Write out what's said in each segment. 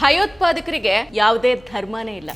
ಭಯೋತ್ಪಾದಕರಿಗೆ ಯಾವುದೇ ಧರ್ಮನೇ ಇಲ್ಲ.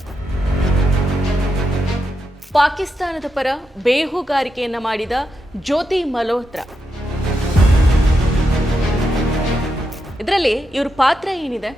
ಪಾಕಿಸ್ತಾನದ ಪರ ಬೇಹುಗಾರಿಕೆಯನ್ನ ಮಾಡಿದ ಜ್ಯೋತಿ ಮಲ್ಹೋತ್ರಾ. ಇದರಲ್ಲಿ ಇವ್ರ ಪಾತ್ರ ಏನಿದೆ?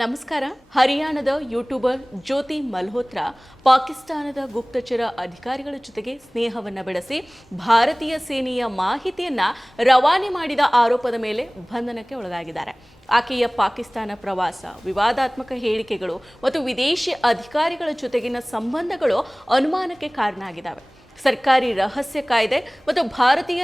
ನಮಸ್ಕಾರ. ಹರಿಯಾಣದ ಯೂಟ್ಯೂಬರ್ ಜ್ಯೋತಿ ಮಲ್ಹೋತ್ರಾ ಪಾಕಿಸ್ತಾನದ ಗುಪ್ತಚರ ಅಧಿಕಾರಿಗಳ ಜೊತೆಗೆ ಸ್ನೇಹವನ್ನು ಬೆಳೆಸಿ ಭಾರತೀಯ ಸೇನೆಯ ಮಾಹಿತಿಯನ್ನ ರವಾನೆ ಮಾಡಿದ ಆರೋಪದ ಮೇಲೆ ಬಂಧನಕ್ಕೆ ಒಳಗಾಗಿದ್ದಾರೆ. ಆಕೆಯ ಪಾಕಿಸ್ತಾನ ಪ್ರವಾಸ, ವಿವಾದಾತ್ಮಕ ಹೇಳಿಕೆಗಳು ಮತ್ತು ವಿದೇಶಿ ಅಧಿಕಾರಿಗಳ ಜೊತೆಗಿನ ಸಂಬಂಧಗಳು ಅನುಮಾನಕ್ಕೆ ಕಾರಣ ಆಗಿದ್ದಾವೆ ಸರ್ಕಾರಿ ರಹಸ್ಯ ಕಾಯ್ದೆ ಮತ್ತು ಭಾರತೀಯ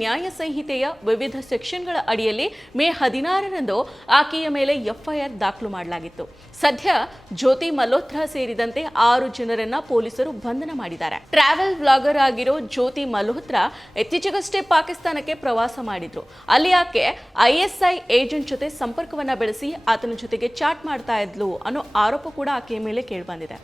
ನ್ಯಾಯ ಸಂಹಿತೆಯ ವಿವಿಧ ಸೆಕ್ಷನ್ಗಳ ಅಡಿಯಲ್ಲಿ ಮೇ ಹದಿನಾರರಂದು ಆಕೆಯ ಮೇಲೆ ಎಫ್ಐಆರ್ ದಾಖಲು ಮಾಡಲಾಗಿತ್ತು. ಸದ್ಯ ಜ್ಯೋತಿ ಮಲ್ಹೋತ್ರಾ ಸೇರಿದಂತೆ ಆರು ಜನರನ್ನ ಪೊಲೀಸರು ಬಂಧನ ಮಾಡಿದ್ದಾರೆ. ಟ್ರಾವೆಲ್ ಬ್ಲಾಗರ್ ಆಗಿರೋ ಜ್ಯೋತಿ ಮಲ್ಹೋತ್ರಾ ಇತ್ತೀಚೆಗಷ್ಟೇ ಪಾಕಿಸ್ತಾನಕ್ಕೆ ಪ್ರವಾಸ ಮಾಡಿದ್ರು. ಅಲ್ಲಿ ಆಕೆ ಐಎಸ್ಐ ಏಜೆಂಟ್ ಜೊತೆ ಸಂಪರ್ಕವನ್ನ ಬೆಳೆಸಿ ಆತನ ಜೊತೆಗೆ ಚಾಟ್ ಮಾಡ್ತಾ ಇದ್ಲು ಅನ್ನೋ ಆರೋಪ ಕೂಡ ಆಕೆಯ ಮೇಲೆ ಕೇಳಿಬಂದಿದೆ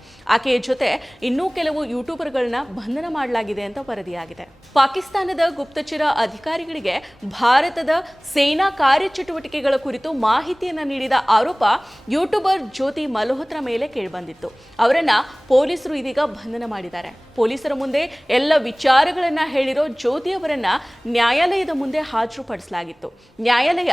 ಆಕೆಯ ಜೊತೆ ಇನ್ನೂ ಕೆಲವು ಯೂಟ್ಯೂಬರ್ಗಳನ್ನ ಬಂಧನ ಮಾಡಲಾಗಿದೆ ಅಂತ ವರದಿಯಾಗಿದೆ. ಪಾಕಿಸ್ತಾನದ ಗುಪ್ತಚರ ಅಧಿಕಾರಿಗಳಿಗೆ ಭಾರತದ ಸೇನಾ ಕಾರ್ಯಚಟುವಟಿಕೆಗಳ ಕುರಿತು ಮಾಹಿತಿಯನ್ನು ನೀಡಿದ ಆರೋಪ ಯೂಟ್ಯೂಬರ್ ಜ್ಯೋತಿ ಮಲ್ಹೋತ್ರ ಮೇಲೆ ಕೇಳಿಬಂದಿತ್ತು. ಅವರನ್ನ ಪೊಲೀಸರು ಇದೀಗ ಬಂಧನ ಮಾಡಿದ್ದಾರೆ. ಪೊಲೀಸರ ಮುಂದೆ ಎಲ್ಲ ವಿಚಾರಗಳನ್ನ ಹೇಳಿರೋ ಜ್ಯೋತಿ ಅವರನ್ನ ನ್ಯಾಯಾಲಯದ ಮುಂದೆ ಹಾಜರುಪಡಿಸಲಾಗಿತ್ತು. ನ್ಯಾಯಾಲಯ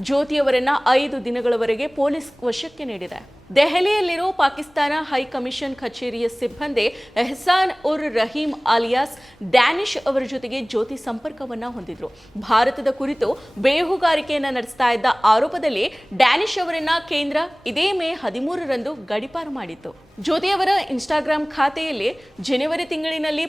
ಜ್ಯೋತಿಯವರನ್ನ ಐದು ದಿನಗಳವರೆಗೆ ಪೊಲೀಸ್ ವಶಕ್ಕೆ ನೀಡಿದೆ. ದೆಹಲಿಯಲ್ಲಿರೋ ಪಾಕಿಸ್ತಾನ ಹೈಕಮಿಷನ್ ಕಚೇರಿಯ ಸಿಬ್ಬಂದಿ ಎಹ್ಸಾನ್ ಉರ್ ರಹೀಂ ಅಲಿಯಾಸ್ ಡ್ಯಾನಿಶ್ ಅವರ ಜೊತೆಗೆ ಜ್ಯೋತಿ ಸಂಪರ್ಕವನ್ನ ಹೊಂದಿದ್ರು. ಭಾರತದ ಕುರಿತು ಬೇಹುಗಾರಿಕೆಯನ್ನ ನಡೆಸ್ತಾ ಇದ್ದ ಆರೋಪದಲ್ಲಿ ಡ್ಯಾನಿಶ್ ಅವರನ್ನ ಕೇಂದ್ರ ಇದೇ ಮೇ ಹದಿಮೂರರಂದು ಗಡಿಪಾರು ಮಾಡಿತ್ತು. ಜ್ಯೋತಿಯವರ ಇನ್ಸ್ಟಾಗ್ರಾಮ್ ಖಾತೆಯಲ್ಲಿ ಜನವರಿ ತಿಂಗಳಿನಲ್ಲಿ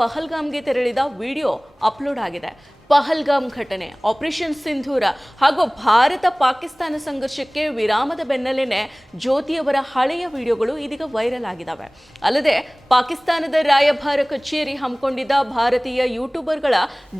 ಪಹಲ್ಗಾಮ್ಗೆ ತೆರಳಿದ ವಿಡಿಯೋ ಅಪ್ಲೋಡ್ ಆಗಿದೆ. ಪಹಲ್ಗಾಮ್ ಘಟನೆ ಆಪರೇಷನ್ ಸಿಂಧೂರ ಹಾಗೂ ಭಾರತ ಪಾಕಿಸ್ತಾನ ಸಂಘರ್ಷಕ್ಕೆ ವಿರಾಮದ ಬೆನ್ನಲ್ಲೇನೆ ಜ್ಯೋತಿಯವರ ಹಳೆಯ ವಿಡಿಯೋಗಳು ಇದೀಗ ವೈರಲ್ ಆಗಿದ್ದಾವೆ ಅಲ್ಲದೆ ಪಾಕಿಸ್ತಾನದ ರಾಯಭಾರ ಕಚೇರಿ ಹಮ್ಮಿಕೊಂಡಿದ್ದ ಭಾರತೀಯ ಯೂಟ್ಯೂಬರ್ಗಳ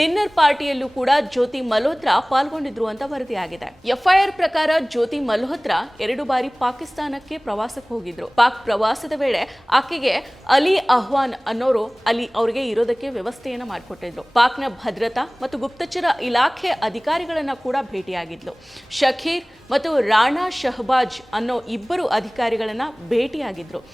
ಡಿನ್ನರ್ ಪಾರ್ಟಿಯಲ್ಲೂ ಕೂಡ ಜ್ಯೋತಿ ಮಲ್ಹೋತ್ರಾ ಪಾಲ್ಗೊಂಡಿದ್ರು ಅಂತ ವರದಿಯಾಗಿದೆ. ಎಫ್ಐಆರ್ ಪ್ರಕಾರ ಜ್ಯೋತಿ ಮಲ್ಹೋತ್ರಾ ಎರಡು ಬಾರಿ ಪಾಕಿಸ್ತಾನಕ್ಕೆ ಪ್ರವಾಸಕ್ಕೆ ಹೋಗಿದ್ರು. ಪಾಕ್ ಪ್ರವಾಸದ ವೇಳೆ ಆಕೆಗೆ ಅಲಿ ಅಹ್ವಾನ್ ಅನ್ನೋರು ಅಲ್ಲಿ ಅವರಿಗೆ ಇರೋದಕ್ಕೆ ವ್ಯವಸ್ಥೆಯನ್ನ ಮಾಡಿಕೊಟ್ಟಿದ್ರು. ಪಾಕ್ನ ಭದ್ರತಾ ಮತ್ತು ಗುಪ್ತಚರ ಇಲಾಖೆ ಅಧಿಕಾರಿಗಳನ್ನ ಕೂಡ ಭೇಟಿಯಾಗಿದ್ಲು. ಶಖೀರ್ ಮತ್ತು ರಾಣಾ ಶಹಬಾಜ್ ಅನ್ನೋ ಇಬ್ಬರು ಅಧಿಕಾರಿಗಳನ್ನ ಭೇಟಿಯಾಗಿದ್ರು.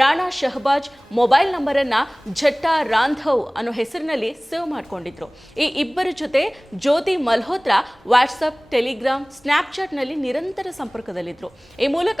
ರಾಣಾ ಶಹಬಾಜ್ ಮೊಬೈಲ್ ನಂಬರನ್ನ ಝಟ್ಟಾ ರಾಂಧವ್ ಅನ್ನೋ ಹೆಸರಿನಲ್ಲಿ ಸೇವ್ ಮಾಡ್ಕೊಂಡಿದ್ರು. ಈ ಇಬ್ಬರ ಜೊತೆ ಜ್ಯೋತಿ ಮಲ್ಹೋತ್ರಾ ವಾಟ್ಸಪ್ ಟೆಲಿಗ್ರಾಮ್ ಸ್ನ್ಯಾಪ್ಚಾಟ್ನಲ್ಲಿ ನಿರಂತರ ಸಂಪರ್ಕದಲ್ಲಿದ್ರು. ಈ ಮೂಲಕ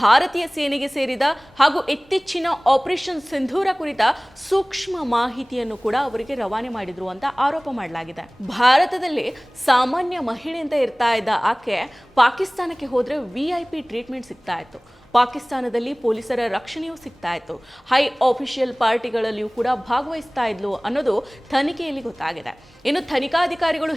ಭಾರತೀಯ ಸೇನೆಗೆ ಸೇರಿದ ಹಾಗೂ ಇತ್ತೀಚಿನ ಆಪರೇಷನ್ ಸಿಂಧೂರ ಕುರಿತ ಸೂಕ್ಷ್ಮ ಮಾಹಿತಿಯನ್ನು ಕೂಡ ಅವರಿಗೆ ರವಾನೆ ಮಾಡಿದ್ರು ಅಂತ ಆರೋಪ ಮಾಡಲಾಗಿದೆ. ಭಾರತದಲ್ಲಿ ಸಾಮಾನ್ಯ ಮಹಿಳೆಯಿಂದ ಇರ್ತಾ ಇದ್ದ ಆಕೆ ಪಾಕಿಸ್ತಾನಕ್ಕೆ ಹೋದ್ರೆ ವಿ ಐ ಪಿ ಟ್ರೀಟ್ಮೆಂಟ್ ಸಿಗ್ತಾ ಇತ್ತು. ಪಾಕಿಸ್ತಾನದಲ್ಲಿ ಪೊಲೀಸರ ರಕ್ಷಣೆಯೂ ಸಿಗ್ತಾ ಇತ್ತು. ಹೈ ಆಫಿಷಿಯಲ್ ಪಾರ್ಟಿಗಳಲ್ಲಿಯೂ ಕೂಡ ಭಾಗವಹಿಸ್ತಾ ಇದ್ಲು ಅನ್ನೋದು ತನಿಖೆಯಲ್ಲಿ ಗೊತ್ತಾಗಿದೆ. ಇನ್ನು ತನಿಖಾಧಿಕಾರಿಗಳು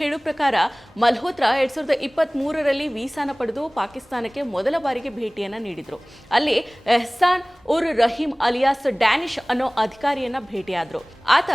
ಹೇಳುವ ಪ್ರಕಾರ ಮಲ್ಹೋತ್ರಾ ಎರಡ್ ಸಾವಿರದ ಇಪ್ಪತ್ತ್ ಮೂರರಲ್ಲಿ ವೀಸಾನ ಪಡೆದು ಪಾಕಿಸ್ತಾನಕ್ಕೆ ಮೊದಲ ಬಾರಿಗೆ ಭೇಟಿಯನ್ನ ನೀಡಿದ್ರು. ಅಲ್ಲಿ ಎಹ್ಸಾನ್ ಉರ್ ರಹೀಂ ಅಲಿಯಾಸ್ ಡ್ಯಾನಿಶ್ ಅನ್ನೋ ಅಧಿಕಾರಿಯನ್ನ ಭೇಟಿಯಾದ್ರು. ಆತ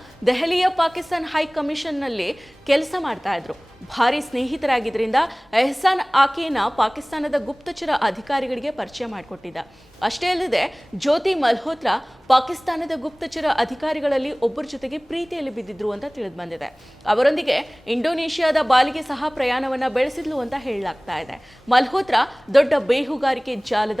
ದೆಹಲಿಯ ಪಾಕಿಸ್ತಾನ್ ಹೈ ಕಮಿಷನ್ನಲ್ಲಿ ಕೆಲಸ ಮಾಡ್ತಾ ಇದ್ರು. ಭಾರಿ ಸ್ನೇಹಿತರಾಗಿದ್ದರಿಂದ ಎಹ್ಸಾನ್ ಆಕೆಯನ್ನ ಪಾಕಿಸ್ತಾನದ ಗುಪ್ತಚರ ಅಧಿಕಾರಿಗಳಿಗೆ ಪರಿಚಯ ಮಾಡಿಕೊಟ್ಟಿದ್ದ. ಅಷ್ಟೇ ಅಲ್ಲದೆ, ಜ್ಯೋತಿ ಮಲ್ಹೋತ್ರಾ ಪಾಕಿಸ್ತಾನದ ಗುಪ್ತಚರ ಅಧಿಕಾರಿಗಳಲ್ಲಿ ಒಬ್ಬರ ಜೊತೆಗೆ ಪ್ರೀತಿಯಲ್ಲಿ ಬಿದ್ದಿದ್ರು ಅಂತ ತಿಳಿದು ಬಂದಿದೆ. ಅವರೊಂದಿಗೆ ಇಂಡೋನೇಷ್ಯಾದ ಬಾಲಿಗೆ ಸಹ ಪ್ರಯಾಣವನ್ನ ಬೆಳೆಸಿದ್ಲು ಅಂತ ಹೇಳಲಾಗ್ತಾ ಇದೆ. ಮಲ್ಹೋತ್ರಾ ದೊಡ್ಡ ಬೇಹುಗಾರಿಕೆ ಜಾಲದ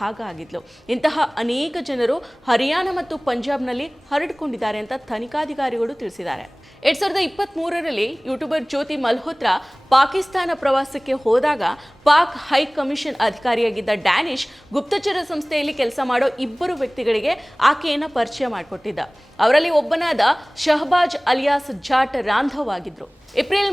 ಭಾಗ ಆಗಿದ್ಲು. ಇಂತಹ ಅನೇಕ ಜನರು ಹರಿಯಾಣ ಮತ್ತು ಪಂಜಾಬ್ನಲ್ಲಿ ಹರಡಿಕೊಂಡಿದ್ದಾರೆ ಅಂತ ತನಿಖಾಧಿಕಾರಿಗಳು ತಿಳಿಸಿದ್ದಾರೆ. ಎರಡ್ ಸಾವಿರದ ಇಪ್ಪತ್ತ್ ಮೂರರಲ್ಲಿ ಯೂಟ್ಯೂಬರ್ ಜ್ಯೋತಿ ಮಲ್ಹೋತ್ರಾ ಪಾಕಿಸ್ತಾನ ಪ್ರವಾಸಕ್ಕೆ ಹೋದಾಗ ಪಾಕ್ ಹೈ ಕಮಿಷನ್ ಅಧಿಕಾರಿಯಾಗಿದ್ದ ಡ್ಯಾನಿಶ್ ಗುಪ್ತಚರ ಸಂಸ್ಥೆಯಲ್ಲಿ ಕೆಲಸ ಮಾಡೋ ಇಬ್ಬರು ವ್ಯಕ್ತಿಗಳಿಗೆ ಆಕೆಯನ್ನ ಪರಿಚಯ ಮಾಡಿಕೊಟ್ಟಿದ್ದ. ಅವರಲ್ಲಿ ಒಬ್ಬನಾದ ಶಹಬಾಜ್ ಅಲಿಯಾಸ್ ಜಾಟ್ ರಾಂಧವ್ ಆಗಿದ್ರು. ಏಪ್ರಿಲ್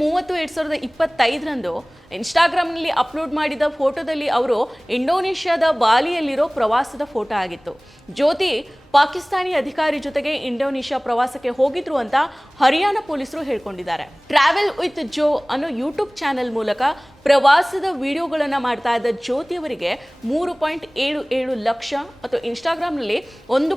ಮೂವತ್ತು ಎರಡು ಸಾವಿರದ ಇಪ್ಪತ್ತೈದರಂದು ಇನ್ಸ್ಟಾಗ್ರಾಮ್ನಲ್ಲಿ ಅಪ್ಲೋಡ್ ಮಾಡಿದ ಫೋಟೋದಲ್ಲಿ ಅವರು ಇಂಡೋನೇಷ್ಯಾದ ಬಾಲಿಯಲ್ಲಿರೋ ಪ್ರವಾಸದ ಫೋಟೋ ಆಗಿತ್ತು. ಜ್ಯೋತಿ ಪಾಕಿಸ್ತಾನಿ ಅಧಿಕಾರಿ ಜೊತೆಗೆ ಇಂಡೋನೇಷ್ಯಾ ಪ್ರವಾಸಕ್ಕೆ ಹೋಗಿದ್ರು ಅಂತ ಹರಿಯಾಣ ಪೊಲೀಸರು ಹೇಳ್ಕೊಂಡಿದ್ದಾರೆ. ಟ್ರಾವೆಲ್ ವಿತ್ ಜೋ ಅನ್ನೋ ಯೂಟ್ಯೂಬ್ ಚಾನೆಲ್ ಮೂಲಕ ಪ್ರವಾಸದ ವಿಡಿಯೋಗಳನ್ನು ಮಾಡ್ತಾ ಇದ್ದ ಜ್ಯೋತಿ ಅವರಿಗೆ ಮೂರು ಪಾಯಿಂಟ್ ಏಳು ಏಳು ಲಕ್ಷ ಮತ್ತು ಇನ್ಸ್ಟಾಗ್ರಾಮ್ನಲ್ಲಿ ಒಂದು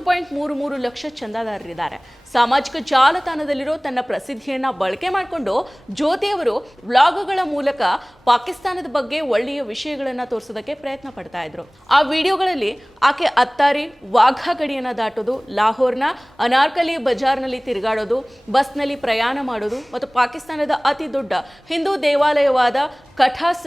ಪಾಯಿಂಟ್ ಮೂರು ಮೂರು ಲಕ್ಷ ಚಂದಾದಾರರಿದ್ದಾರೆ. ಸಾಮಾಜಿಕ ಜಾಲತಾಣದಲ್ಲಿರೋ ತನ್ನ ಪ್ರಸಿದ್ಧಿಯನ್ನ ಬಳಕೆ ಮಾಡಿಕೊಂಡು ಜ್ಯೋತಿ ಅವರು ವ್ಲಾಗ್ಗಳ ಮೂಲಕ ಪಾಕಿಸ್ತಾನದ ಬಗ್ಗೆ ಒಳ್ಳೆಯ ವಿಷಯಗಳನ್ನು ತೋರಿಸೋದಕ್ಕೆ ಪ್ರಯತ್ನ ಪಡ್ತಾ ಇದ್ರು. ಆ ವಿಡಿಯೋಗಳಲ್ಲಿ ಆಕೆ ಅತ್ತಾರಿ ವಾಘಾ ಗಡಿಯನ್ನ ದಾಟೋದು, ಲಾಹೋರ್ನ ಅನಾರ್ಕಲಿ ಬಜಾರ್ನಲ್ಲಿ ತಿರುಗಾಡೋದು, ಬಸ್ನಲ್ಲಿ ಪ್ರಯಾಣ ಮಾಡೋದು ಮತ್ತು ಪಾಕಿಸ್ತಾನದ ಅತಿ ದೊಡ್ಡ ಹಿಂದೂ ದೇವಾಲಯವಾದ ಕಠಾಸ್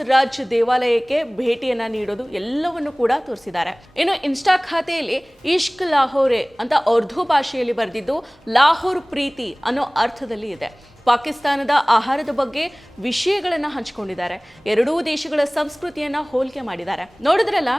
ರಾಜ್ ದೇವಾಲಯಕ್ಕೆ ಭೇಟಿಯನ್ನ ನೀಡೋದು ಎಲ್ಲವನ್ನು ಕೂಡ ತೋರಿಸಿದ್ದಾರೆ. ಇನ್ನು ಇನ್ಸ್ಟಾ ಖಾತೆಯಲ್ಲಿ ಇಶ್ಕ್ ಲಾಹೋರೆ ಅಂತ ಉರ್ದು ಭಾಷೆಯಲ್ಲಿ ಬರೆದಿದ್ದು, ಲಾಹೋರ್ ಪ್ರೀತಿ ಅನ್ನೋ ಅರ್ಥದಲ್ಲಿ ಇದೆ. ಪಾಕಿಸ್ತಾನದ ಆಹಾರದ ಬಗ್ಗೆ ವಿಷಯಗಳನ್ನು ಹಂಚಿಕೊಂಡಿದ್ದಾರೆ. ಎರಡೂ ದೇಶಗಳ ಸಂಸ್ಕೃತಿಯನ್ನ ಹೋಲಿಕೆ ಮಾಡಿದ್ದಾರೆ. ನೋಡಿದ್ರಲ್ಲ,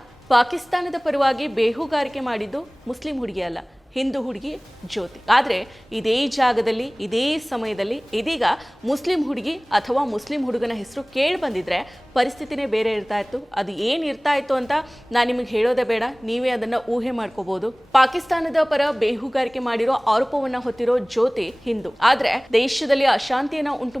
ಪಾಕಿಸ್ತಾನದ ಪರವಾಗಿ ಬೇಹುಗಾರಿಕೆ ಮಾಡಿದ್ದು ಮುಸ್ಲಿಂ ಹುಡುಗಿ ಅಲ್ಲ ಹಿಂದೂ ಹುಡುಗಿ ಜ್ಯೋತಿ. ಆದರೆ ಇದೇ ಜಾಗದಲ್ಲಿ, ಇದೇ ಸಮಯದಲ್ಲಿ ಇದೀಗ ಮುಸ್ಲಿಂ ಹುಡುಗಿ ಅಥವಾ ಮುಸ್ಲಿಂ ಹುಡುಗನ ಹೆಸರು ಕೇಳಿ ಬಂದಿದ್ರೆ ಪರಿಸ್ಥಿತಿನೇ ಬೇರೆ ಇರ್ತಾ ಇತ್ತು. ಅದು ಏನು ಇರ್ತಾ ಇತ್ತು ಅಂತ ನಾನು ನಿಮಗೆ ಹೇಳೋದೇ ಬೇಡ. ನೀವೇ ಅದನ್ನು ಊಹೆ ಮಾಡ್ಕೋಬಹುದು ಪಾಕಿಸ್ತಾನದ ಪರ ಬೇಹುಗಾರಿಕೆ ಮಾಡಿರೋ ಆರೋಪವನ್ನು ಹೊತ್ತಿರೋ ಜ್ಯೋತಿ ಹಿಂದೂ. ಆದರೆ ದೇಶದಲ್ಲಿ ಅಶಾಂತಿಯನ್ನು ಉಂಟು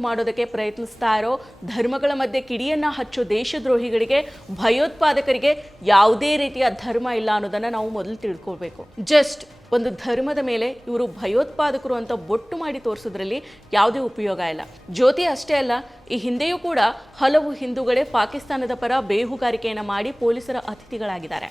ಮಾಡೋದಕ್ಕೆ ಪ್ರಯತ್ನಿಸ್ತಾ ಇರೋ, ಧರ್ಮಗಳ ಮಧ್ಯೆ ಕಿಡಿಯನ್ನ ಹಚ್ಚೋ ದೇಶದ್ರೋಹಿಗಳಿಗೆ, ಭಯೋತ್ಪಾದಕರಿಗೆ ಯಾವುದೇ ರೀತಿಯ ಧರ್ಮ ಇಲ್ಲ ಅನ್ನೋದನ್ನ ನಾವು ಮೊದಲು ತಿಳ್ಕೊಳ್ಬೇಕು. ಜಸ್ಟ್ ಒಂದು ಧರ್ಮದ ಮೇಲೆ ಇವರು ಭಯೋತ್ಪಾದಕರು ಅಂತ ಬೊಟ್ಟು ಮಾಡಿ ತೋರಿಸೋದ್ರಲ್ಲಿ ಯಾವುದೇ ಉಪಯೋಗ ಇಲ್ಲ. ಜ್ಯೋತಿ ಅಷ್ಟೇ ಅಲ್ಲ ಈ ಹಿಂದೆಯೂ ಕೂಡ ಹಲವು ಹಿಂದೂಗಳೇ ಪಾಕಿಸ್ತಾನದ ಪರ ಬೇಹುಗಾರಿಕೆಯನ್ನು ಮಾಡಿ ಪೊಲೀಸರ ಅತಿಥಿಗಳಾಗಿದ್ದಾರೆ.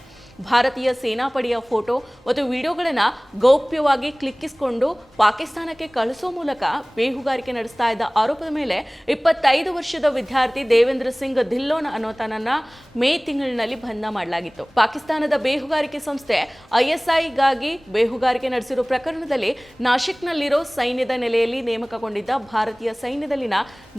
ಭಾರತೀಯ ಸೇನಾಪಡೆಯ ಫೋಟೋ ಮತ್ತು ವಿಡಿಯೋಗಳನ್ನು ಗೌಪ್ಯವಾಗಿ ಕ್ಲಿಕ್ಕಿಸಿಕೊಂಡು ಪಾಕಿಸ್ತಾನಕ್ಕೆ ಕಳಿಸೋ ಮೂಲಕ ಬೇಹುಗಾರಿಕೆ ನಡೆಸ್ತಾ ಇದ್ದ ಆರೋಪದ ಮೇಲೆ ಇಪ್ಪತ್ತೈದು ವರ್ಷದ ವಿದ್ಯಾರ್ಥಿ ದೇವೇಂದ್ರ ಸಿಂಗ್ ಧಿಲ್ಲೋನ್ ಅನ್ನೋತನನ್ನ ಮೇ ತಿಂಗಳಿನಲ್ಲಿ ಬಂಧ ಮಾಡಲಾಗಿತ್ತು. ಪಾಕಿಸ್ತಾನದ ಬೇಹುಗಾರಿಕೆ ಸಂಸ್ಥೆ ಐಎಸ್ಐಗಾಗಿ ಬೇಹುಗಾರಿಕೆ ನಡೆಸಿರೋ ಪ್ರಕರಣದಲ್ಲಿ ನಾಶಿಕ್ನಲ್ಲಿರೋ ಸೈನ್ಯದ ನೆಲೆಯಲ್ಲಿ ನೇಮಕಗೊಂಡಿದ್ದ ಭಾರತೀಯ ಸೈನ್ಯದಲ್ಲಿನ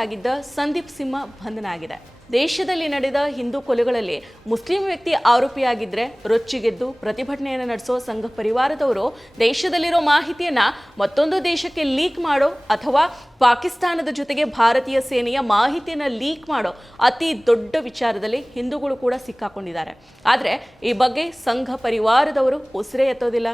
ನಾಯಕರಾಗಿದ್ದ ಸಂದೀಪ್ ಸಿಂಹ ಬಂಧನ ಆಗಿದೆ. ದೇಶದಲ್ಲಿ ನಡೆದ ಹಿಂದೂ ಕೊಲೆಗಳಲ್ಲಿ ಮುಸ್ಲಿಂ ವ್ಯಕ್ತಿ ಆರೋಪಿಯಾಗಿದ್ರೆ ರೊಚ್ಚಿಗೆದ್ದು ಪ್ರತಿಭಟನೆಯನ್ನು ನಡೆಸೋ ಸಂಘ ಪರಿವಾರದವರು ದೇಶದಲ್ಲಿರೋ ಮಾಹಿತಿಯನ್ನು ಮತ್ತೊಂದು ದೇಶಕ್ಕೆ ಲೀಕ್ ಮಾಡೋ ಅಥವಾ ಪಾಕಿಸ್ತಾನದ ಜೊತೆಗೆ ಭಾರತೀಯ ಸೇನೆಯ ಮಾಹಿತಿಯನ್ನು ಲೀಕ್ ಮಾಡೋ ಅತಿ ದೊಡ್ಡ ವಿಚಾರದಲ್ಲಿ ಹಿಂದೂಗಳು ಕೂಡ ಸಿಕ್ಕಾಕೊಂಡಿದ್ದಾರೆ. ಆದರೆ ಈ ಬಗ್ಗೆ ಸಂಘ ಪರಿವಾರದವರು ಉಸಿರೇ ಎತ್ತೋದಿಲ್ಲ.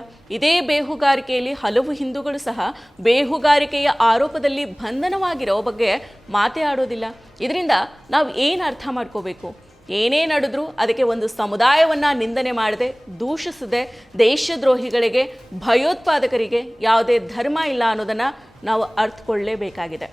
ಇದೇ ಬೇಹುಗಾರಿಕೆಯಲ್ಲಿ ಹಲವು ಹಿಂದೂಗಳು ಸಹ ಬೇಹುಗಾರಿಕೆಯ ಆರೋಪದಲ್ಲಿ ಬಂಧನವಾಗಿರೋ ಬಗ್ಗೆ ಮಾತೇ ಆಡೋದಿಲ್ಲ. ಇದರಿಂದ ನಾವು ಏನು ಅರ್ಥ ಮಾಡ್ಕೋಬೇಕು? ಏನೇ ನಡೆದ್ರೂ ಅದಕ್ಕೆ ಒಂದು ಸಮುದಾಯವನ್ನು ನಿಂದನೆ ಮಾಡದೆ, ದೂಷಿಸದೆ, ದೇಶದ್ರೋಹಿಗಳಿಗೆ, ಭಯೋತ್ಪಾದಕರಿಗೆ ಯಾವುದೇ ಧರ್ಮ ಇಲ್ಲ ಅನ್ನೋದನ್ನು ನಾವು ಅರ್ಥಕೊಳ್ಳೇಬೇಕಾಗಿದೆ.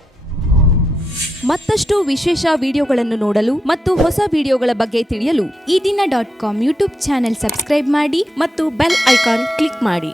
ಮತ್ತಷ್ಟು ವಿಶೇಷ ವಿಡಿಯೋಗಳನ್ನು ನೋಡಲು ಮತ್ತು ಹೊಸ ವಿಡಿಯೋಗಳ ಬಗ್ಗೆ ತಿಳಿಯಲು Ee Dina dot com YouTube channel subscribe ಮಾಡಿ ಮತ್ತು ಬೆಲ್ ಐಕಾನ್ ಕ್ಲಿಕ್ ಮಾಡಿ.